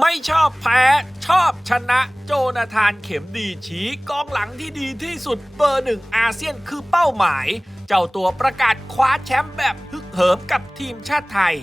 ไม่ชอบแพ้ ชอบชนะโจนาธานเข็มดีชี้กองหลังที่ดีที่สุดเบอร์หนึ่งอาเซียนคือเป้าหมาย เจ้าตัวประกาศคว้าแชมป์แบบฮึกเหิมกับทีมชาติไทย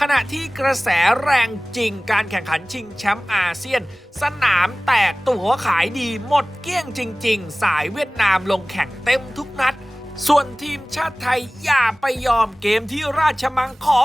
ขณะที่กระแสแรงจริงการแข่งขันชิงแชมป์อาเซียน สนามแตกตั๋วขายดีหมดเกลี้ยงจริง ๆ สายเวียดนามลงแข่งเต็มทุกนัด ส่วนทีมชาติไทยอย่าไปยอมเกมที่ราชมังขอ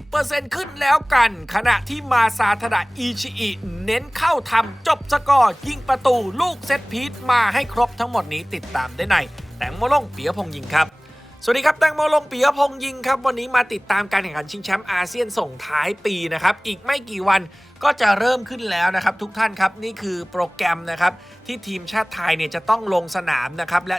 80%ขึ้นแล้วกัน ขณะที่มาซาทดะอีชิอิ เน้นเข้าทำจบสกอร์ยิงประตูลูกเซตพีทมาให้ครบทั้งหมดนี้ติดตามได้ใน แตงโมลงเปียพงยิงครับ สวัสดีครับแตงโมลงปียพงษ์ยิงครับ วันนี้มาติดตามการแข่งขันชิงแชมป์อาเซียนส่งท้ายปีนะครับ อีกไม่กี่วันก็จะเริ่มขึ้นแล้วนะครับ ทุกท่านครับนี่คือโปรแกรมนะครับ ที่ทีมชาติไทยเนี่ยจะต้องลงสนามนะครับ และ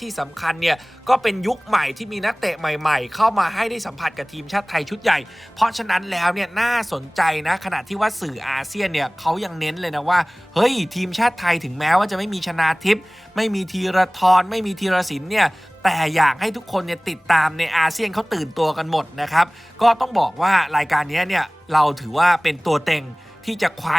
ที่สำคัญเนี่ยก็เป็นยุคใหม่ที่มีนักเตะใหม่ ๆ เข้ามาให้ได้สัมผัสกับทีมชาติไทยชุดใหญ่ เพราะฉะนั้นแล้วเนี่ยน่าสนใจนะขณะที่ว่าสื่ออาเซียนเนี่ยเขายังเน้นเลยนะว่าเฮ้ยทีมชาติไทยถึงแม้ว่าจะไม่มีชนาทิพย์ไม่มีธีรทรไม่มีธีรศิลป์เนี่ย แต่อยากให้ทุกคนเนี่ยติดตามในอาเซียนเขาตื่นตัวกันหมดนะครับ ก็ต้องบอกว่ารายการนี้เนี่ยเราถือว่าเป็นตัวเต็งที่จะคว้า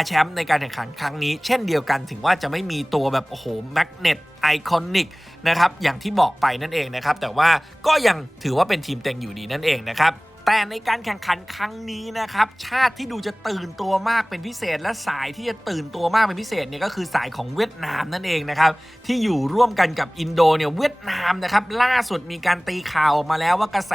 แชมป์ในการแข่งขันครั้งนี้ เช่นเดียวกันถึงว่าจะไม่มีตัวแบบโอ้โหแมกเนตไอคอนิกนะครับอย่างที่บอกไปนั่นเองนะครับแต่ว่าก็ยังถือว่าเป็นทีมเต็งอยู่ดีนั่นเองนะครับ แต่ในการแข่งขันครั้งนี้นะครับ ชาติที่ดูจะตื่นตัวมากเป็นพิเศษ และสายที่จะตื่นตัวมากเป็นพิเศษเนี่ยก็คือสายของเวียดนามนั่นเองนะครับ ที่อยู่ร่วมกันกับอินโดเนี่ยเวียดนามนะครับล่าสุดมีการตีข่าวออกมาแล้วว่ากระแส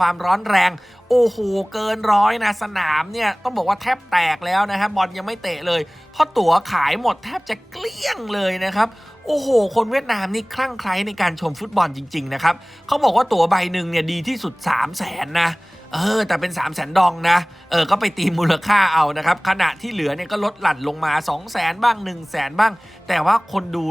ความร้อนแรง โอ้โห เกินร้อยนะสนามเนี่ยต้องบอกว่าแทบแตกแล้วนะครับบอลยังไม่เตะเลยเพราะตั๋วขายหมดแทบจะเกลี้ยงเลยนะครับโอ้โห คนเวียดนามนี่คลั่งไคล้ในการชมฟุตบอลจริง ๆ นะครับ เขาบอกว่าตั๋วใบหนึ่งเนี่ยดีที่สุด 3 0 0แสนนะ เออแต่เป็น 3 0 0แสนดองนะเออก็ไปตีมูลค่าเอานะครับขณะที่เหลือเนี่ยก็ลดหลั่นลงมา 2 0 0แสนบ้าง 1 0 0 0 0แสนบ้าง แต่ว่าคนดู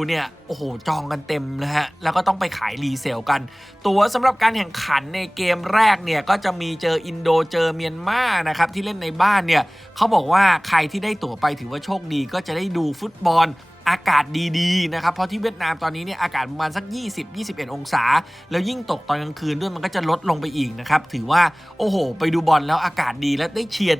เนี่ยโอ้โหจองกันเต็มนะฮะแล้วก็ต้องไปขายรีเซลกัน ตั๋วสำหรับการแข่งขันในเกมแรกเนี่ยก็จะมีเจออินโดเจอเมียนมานะครับที่เล่นในบ้านเนี่ยเขาบอกว่าใครที่ได้ตั๋วไปถือว่าโชคดีก็จะได้ดูฟุตบอล อากาศดีๆนะครับเพราะที่เวียดนามตอนนี้เนี่ยอากาศประมาณสัก 20-21 องศา แล้วยิ่งตกตอนกลางคืนด้วยมันก็จะลดลงไปอีกนะครับถือว่าโอ้โห ไปดูบอลแล้วอากาศดีและได้เชียร์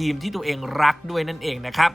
ทีมที่ตัวเองรักด้วยนั่นเองนะครับ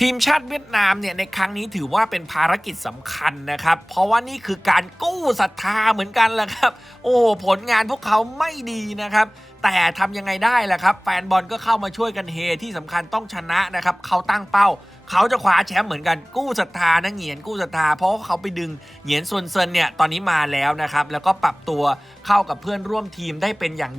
ทีมชาติเวียดนามเนี่ยในครั้งนี้ถือว่าเป็นภารกิจสำคัญนะครับ เพราะว่านี่คือการกู้ศรัทธาเหมือนกันแหละครับ โอ้โหผลงานพวกเขาไม่ดีนะครับ แต่ทำยังไงได้ล่ะครับ แฟนบอลก็เข้ามาช่วยกันเฮที่สำคัญต้องชนะนะครับ เขาตั้งเป้า เขาจะคว้าแชมป์เหมือนกันกู้ศรัทธานะเงียนกู้ศรัทธาเพราะเขาไปดึงเหงียนซวนเซินเนี่ยตอนนี้มาแล้วนะครับแล้วก็ปรับตัวเข้ากับเพื่อนร่วมทีมได้เป็นอย่าง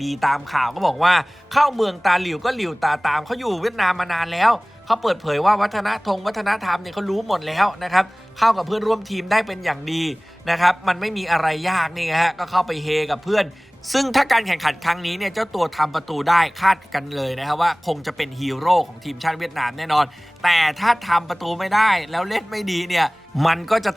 ดีตามข่าวก็บอกว่าเข้าเมืองตาหลิวก็หลิวตาตามเขาอยู่เวียดนามมานานแล้วเขาเปิดเผยว่าวัฒนธงวัฒนธรรมเนี่ยเขารู้หมดแล้วนะครับเข้ากับเพื่อนร่วมทีมได้เป็นอย่างดีนะครับมันไม่มีอะไรยากนี่ฮะก็เข้าไปเฮกับเพื่อนซึ่งถ้าการแข่งขันครั้งนี้เนี่ยเจ้าตัวทำประตูได้คาดกันเลยนะครับว่าคงจะเป็นฮีโร่ของทีมชาติเวียดนามแน่นอน แต่ถ้าทำประตูไม่ได้แล้วเล่นไม่ดีเนี่ย มันก็จะ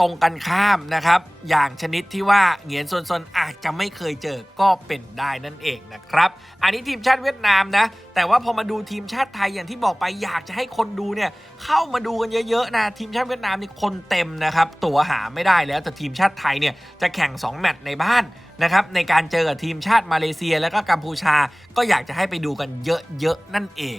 ตรงกันข้ามนะครับ อย่างชนิดที่ว่าเหงียนซนซนอาจจะไม่เคยเจอก็เป็นได้นั่นเองนะครับ อันนี้ทีมชาติเวียดนามนะ แต่ว่าพอมาดูทีมชาติไทยอย่างที่บอกไปอยากจะให้คนดูเนี่ยเข้ามาดูกันเยอะๆนะทีมชาติเวียดนามนี่คนเต็มนะครับ ตั๋วหาไม่ได้แล้วแต่ทีมชาติไทยเนี่ยจะแข่ง 2 แมตช์ในบ้านนะครับในการเจอกับทีมชาติมาเลเซียแล้วก็กัมพูชา ก็อยากจะให้ไปดูกันเยอะๆนั่นเอง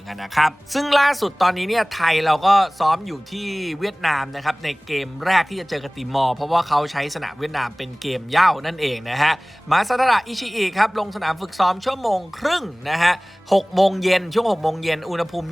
นะครับ ซึ่งล่าสุดตอนนี้เนี่ยไทยเราราก็ซ้อมอยู่ที่เวียดนามนะครับในเกมแรกที่จะเจอกับติมอร์ เพราะว่าเขาใช้สนามเวียดนามเป็นเกมเย้านั่นเองนะฮะมาซาตระอิชิอิครับลงสนามฝึกซ้อมชั่วโมงครึ่งนะฮะ6โมงเย็นช่วง6โมงเย็นอุณหภูมิ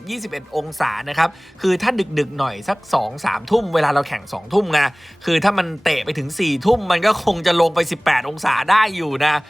20-21 องศานะครับคือถ้าดึกๆหน่อยสัก 2-3 ทุ่มเวลาเราแข่ง 2 ทุ่มไงคือถ้ามันเตะไปถึง 4 ทุ่มมันก็คงจะลงไป 18 องศาได้อยู่นะ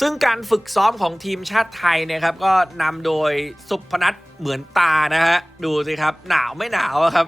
ซึ่งการฝึกซ้อมของทีมชาติไทยเนะครับก็นำโดยสุพนัทเหมือนตานะฮะดูสิครับหนาวไม่หนาวครับ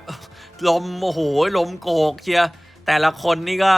ลมโอ้โหลมโกกเชียแต่ละคนนี่ก็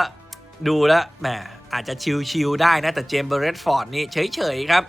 ดูแล้วแหมอาจจะชิลๆได้นะ แต่เจมส์เบรดฟอร์ดนี่เฉยๆครับ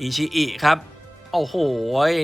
อิชิอิครับ โอ้โห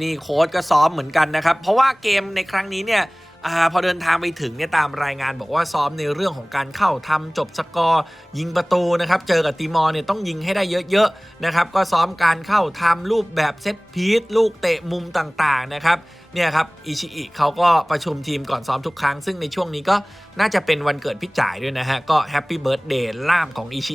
นี่โค้ชก็ซ้อมเหมือนกันนะครับ เพราะว่าเกมในครั้งนี้เนี่ย อพอเดินทางไปถึงเนี่ยตามรายงานบอกว่าซ้อมในเรื่องของการเข้าทำจบสกอร์ยิงประตูนะครับเจอกับติมอร์เนี่ยต้องยิงให้ได้เยอะๆนะครับก็ซ้อมการเข้าทำรูปแบบเซตพีทลูกเตะมุมต่างๆนะครับเนี่ยครับอิชิอิเขาก็ประชุมทีมก่อนซ้อมทุกครั้ง ซึ่งในช่วงนี้ก็น่าจะเป็นวันเกิดพี่จ่ายด้วยนะฮะ ก็แฮปปี้เบิร์ดเดย์ล่ามของอิชิ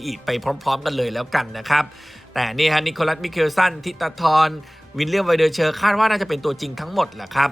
อิไปพร้อม ๆ กันเลยแล้วกันนะครับ แต่นี่ฮะนิโคลัสมิเคลสันทิตาทรวินเลียมไวเดอร์เชอร์คาดว่าน่าจะเป็นตัวจริงทั้งหมดแหละครับ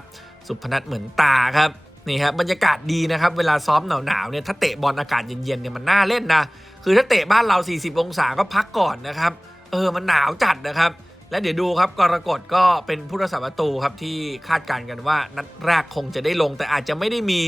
สุพนัทเหมือนตาครับ นี่ฮะบรรยากาศดีนะครับ เวลาซ้อมหนาวๆเนี่ยถ้าเตะบอลอากาศเย็นๆเนี่ยมันน่าเล่นนะคือถ้าเตะบ้านเรา 40 องศาก็พักก่อนนะครับ เออมันหนาวจัดนะครับ และเดี๋ยวดูครับกรกฎก็เป็นผู้รักษาประตูครับที่คาดการณ์กันว่านัดแรกคงจะได้ลง แต่อาจจะไม่ได้มี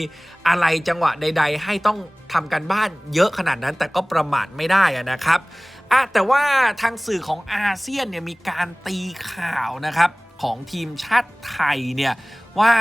อะไรจังหวะใด ๆ ให้ต้องทำกันบ้านเยอะขนาดนั้น แต่ก็ประมาทไม่ได้นะครับอะแต่ว่าทางสื่อของอาเซียนเนี่ยมีการตีข่าวนะครับ ของทีมชาติไทยเนี่ยว่า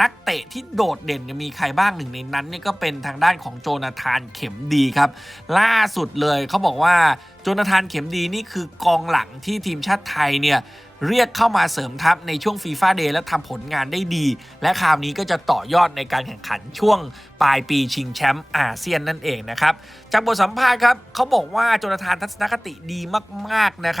นักเตะที่โดดเด่นจะมีใครบ้างหนึ่งในนั้นเนี่ยก็เป็นทางด้านของโจนาธานเข็มดีครับ ล่าสุดเลยเขาบอกว่าโจนาธานเข็มดีนี่คือกองหลังที่ทีมชาติไทยเนี่ย เรียกเข้ามาเสริมทัพในช่วงฟีฟ่าเดย์และทำผลงานได้ดี และคราวนี้ก็จะต่อยอดในการแข่งขันช่วงปลายปีชิงแชมป์อาเซียนนั่นเองนะครับ จากบทสัมภาษณ์ครับเขาบอกว่าโจนาธานทัศนคติดีมากๆนะค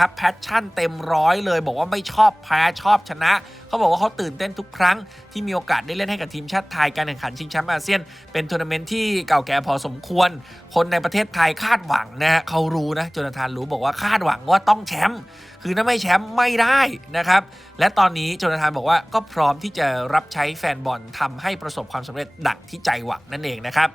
รับแพชชั่นเต็มร้อยเลย บอกว่าไม่ชอบแพ้ชอบชนะ เขาบอกว่าเขาตื่นเต้นทุกครั้งที่มีโอกาสได้เล่นให้กับทีมชาติไทยการแข่งขันชิงแชมป์อาเซียน เป็นทัวร์นาเมนต์ที่เก่าแก่พอสมควร คนในประเทศไทยคาดหวังนะฮะเขารู้นะโจนาธานรู้บอกว่าคาดหวังว่าต้องแชมป์คือถ้าไม่แชมป์ไม่ได้นะครับ และตอนนี้โจนาธานบอกว่าก็พร้อมที่จะรับใช้แฟนบอลทำให้ประสบความสำเร็จดั่งที่ใจหวังนั่นเองนะครับ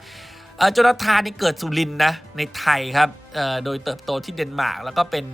โจนาธานนี่เกิดสุรินนะในไทยครับโดยเติบโตที่เดนมาร์กแล้วก็เป็น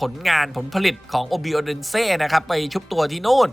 ผลงานผลผลิตของโอบิโอเดนเซ่นะครับไปชุบตัวที่นู่น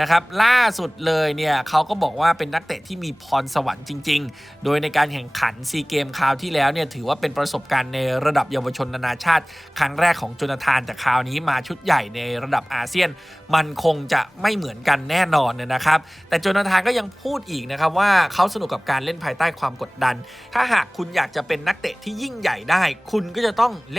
นะครับล่าสุดเลยเนี่ยเขาก็บอกว่าเป็นนักเตะที่มีพรสวรรค์จริง ๆ โดยในการแข่งขันซีเกมคราวที่แล้วเนี่ยถือว่าเป็นประสบการณ์ในระดับเยาวชนนานาชาติ ครั้งแรกของโจนาธานแต่คราวนี้มาชุดใหญ่ในระดับอาเซียน มันคงจะไม่เหมือนกันแน่นอนนะครับแต่โจนาธานก็ยังพูดอีกนะครับว่าเขาสนุกกับการเล่นภายใต้ความกดดัน ถ้าหากคุณอยากจะเป็นนักเตะที่ยิ่งใหญ่ได้ คุณก็จะต้องเ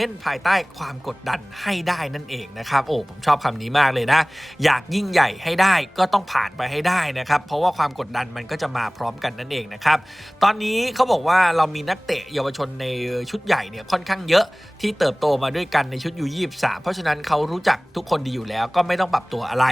ล่นภายใต้ความกดดันให้ได้ได้นั่นเองนะครับโอ้ผมชอบคำนี้มากเลยนะ อยากยิ่งใหญ่ให้ได้ก็ต้องผ่านไปให้ได้นะครับเพราะว่าความกดดันมันก็จะมาพร้อมกันนั่นเองนะครับตอนนี้เขาบอกว่าเรามีนักเตะเยาวชนในชุดใหญ่เนี่ยค่อนข้างเยอะที่เติบโตมาด้วยกันในชุดยูยี่สามเพราะฉะนั้นเขารู้จักทุกคนดีอยู่แล้วก็ไม่ต้องปรับตัวอะไร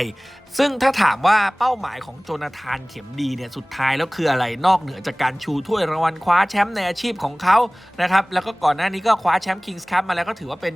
ซึ่งถ้าถามว่าเป้าหมายของโจนาธานเข็มดีเนี่ยสุดท้ายแล้วคืออะไรนอกเหนือจากการชูถ้วยรางวัลคว้าแชมป์ในอาชีพของเขานะครับแล้วก็ก่อนหน้านี้ก็คว้าแชมป์คิงส์คัพมาแล้วก็ถือว่าเป็น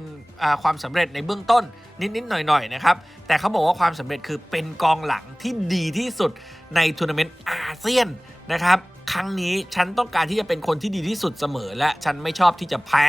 ความสำเร็จในเบื้องต้นนิด ๆ หน่อย ๆ นะครับ แต่เขาบอกว่าความสำเร็จคือเป็นกองหลังที่ดีที่สุดในทัวร์นาเมนต์อาเซียนนะครับ ครั้งนี้ฉันต้องการที่จะเป็นคนที่ดีที่สุดเสมอ และฉันไม่ชอบที่จะแพ้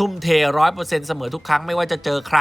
ทุ่มเทร้อยเปอร์เซ็นต์เสมอทุกครั้งไม่ว่าจะเจอใคร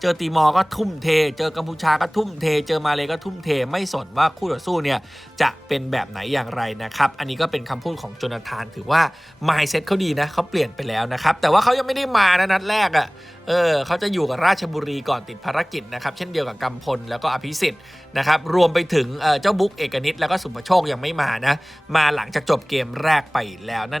เจอตีมอร์ก็ทุ่มเท เจอกัมพูชาก็ทุ่มเท เจอมาเลยก็ทุ่มเท ไม่สนว่าคู่ต่อสู้เนี่ยจะเป็นแบบไหนอย่างไรนะครับ อันนี้ก็เป็นคำพูดของโจนาธานถือว่า mindset เขาดีนะเขาเปลี่ยนไปแล้วนะครับ แต่ว่าเขายังไม่ได้มานะนัดแรกอะ่ะ เออเขาจะอยู่กับราชบุรีก่อนติดภารกิจนะครับ เช่นเดียวกับกำพลแล้วก็อภิสิทธิ์นะครับ รวมไปถึงเอ่อเจ้าบุ๊กเอกนิตแล้วก็สุภโชคยังไม่มานะ มาหลังจากจบเกมแรกไปแล้วนั่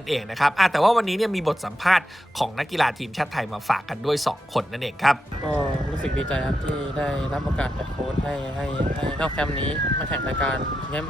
นเองนะครับอะแต่ว่าวันนี้เนี่ยมีบทสัมภาษณ์ของนักกีฬาทีมชาติไทยมาฝากกันด้วย 2 คนนั่นเองครับก็รู้สึกดีใจครับที่ได้รับโอกาสจากโค้ชให้ให้ให้เข้าแคมป์นี้มาแข่งรายการเกม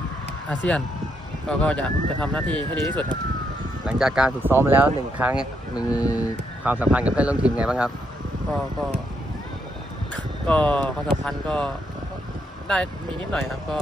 อาเซียน ก็ก็จะจะทำหน้าที่ให้ดีที่สุดครับหลังจากการฝึกซ้อมแล้วหนึ่งครั้งเนี่ยมีความสัมพันธ์กับเพื่อนร่วมทีมไงบ้างครับ ก็ก็ก็ความสัมพันธ์ก็ได้มีนิดหน่อยครับ ก็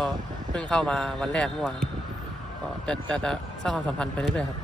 เพิ่งเข้ามาวันแรกเมื่อวานก็จะจะจะสร้างความสัมพันธ์ไปเรื่อยๆครับ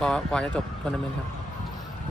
ก็กว่าจะจบทัวร์นาเมนต์ครับ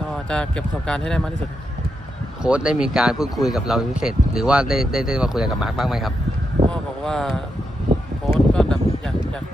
ก็จะเก็บประสบการณ์ให้ได้มากที่สุดครับโค้ชได้มีการพูดคุยกับเราพิเศษ หรือว่าได้ได้ได้มาคุยกับมาร์คบ้างไหมครับก็บอกว่าโค้ชก็แบบอยากอยาก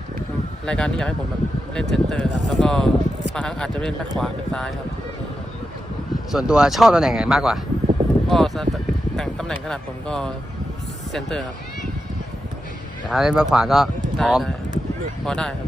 รายการนี้อยากให้ผมแบบเล่นเซนเตอร์ครับแล้วก็บางครั้งอาจจะเล่นแบ็คขวาเป็นซ้ายครับ ส่วนตัวชอบตำแหน่งไหนมากกว่า ก็แต่งตำแหน่งขนาดผมก็เซนเตอร์ครับแต่ถ้าเล่นแบ็คขวาก็พได้ร้อมได้พอได้ครับ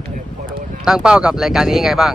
ตั้งเป้ากับรายการนี้ยังไงบ้าง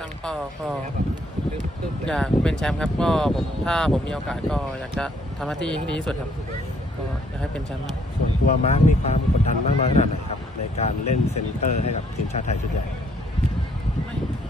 ตั้งเป้าก็อยากเป็นแชมป์ครับก็ผมถ้าผมมีโอกาสก็อยากจะทำหน้าที่ให้ดีที่สุดครับก็อยากให้เป็นแชมป์ครับส่วนตัวมาร์กมีความกดดันมากน้อยขนาดไหนครับ ในการเล่นเซนเตอร์ให้กับทีมชาติไทยชุดใหญ่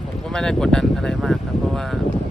ผมก็ไม่ได้กดดันอะไรมากครับ เพราะว่า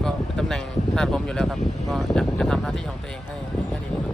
ก็เป็นตำแหน่งถนัดผมอยู่แล้วครับ ก็อยากจะทำหน้าที่ของตัวเองให้ให้ดีที่สุด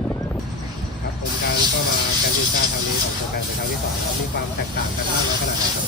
ครับผมการก็มาการทีมชาติครั้งนี้ของโปรแกรมเป็นครั้งที่สองมีความแตกต่างกันมากน้อยขนาดไหนครับ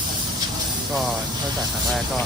ก็เนื่องจากครั้งแรกก็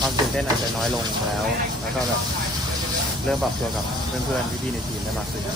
ความตื่นเต้นอาจจะน้อยลงแล้ว แล้วก็แบบเริ่มปรับตัวกับเพื่อนๆพี่ๆในทีมได้มากขึ้นแ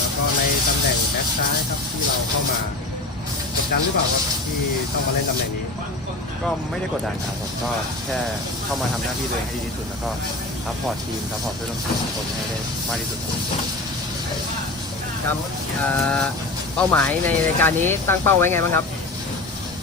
ล้วก็ในตำแหน่งแบ็คซ้ายครับที่เราเข้ามา กดดันหรือเปล่าครับที่ต้องมาเล่นตำแหน่งนี้ ก็ไม่ได้กดดันครับผมก็แค่เข้ามาทำหน้าที่ตัวเองให้ดีที่สุด แล้วก็ซัพพอร์ตทีมซัพพอร์ตเพื่อนร่วมทีมทุกคนให้ได้มากที่สุดครับเป้าหมายในรายการนี้ตั้งเป้าไว้ไงบ้างครับ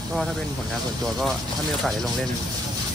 กก็ถ้าเป็นผลงานส่วนตัวก็ถ้ามีโอกาสได้ลงเล่น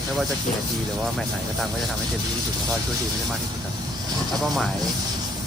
ไม่ว่าจะกี่นาทีหรือว่าแมตช์ไหนก็ตามก็จะทำให้เต็มที่ที่สุดแล้วก็ช่วยทีมให้ได้มากที่สุดครับถ้าเป้าหมาย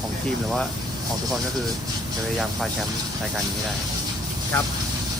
ของทีมหรือว่าของทุกคนก็คือจะพยายามคว้าแชมป์รายการนี้ให้ได้ ครับ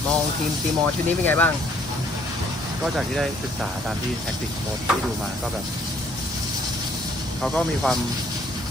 มองทีมตีมอร์ชุดนี้เป็นไงบ้าง ก็จากที่ได้ศึกษาตามที่แท็กติกโค้ชที่ดูมาก็แบบ เขาก็มีความ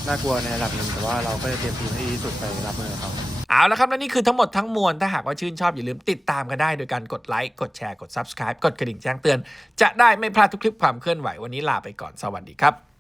น่ากลัวในระดับหนึ่งแต่ว่าเราก็จะเตรียมทีมให้ดีที่สุดไปรับมือกับเขา เอาละครับและนี่คือทั้งหมดทั้งมวล ถ้าหากว่าชื่นชอบอย่าลืมติดตามกันได้โดยการกดไลค์ กดแชร์ กด Subscribe กดกระดิ่งแจ้งเตือน จะได้ไม่พลาดทุกคลิปความเคลื่อนไหววันนี้ลาไปก่อนสวัสดีครับ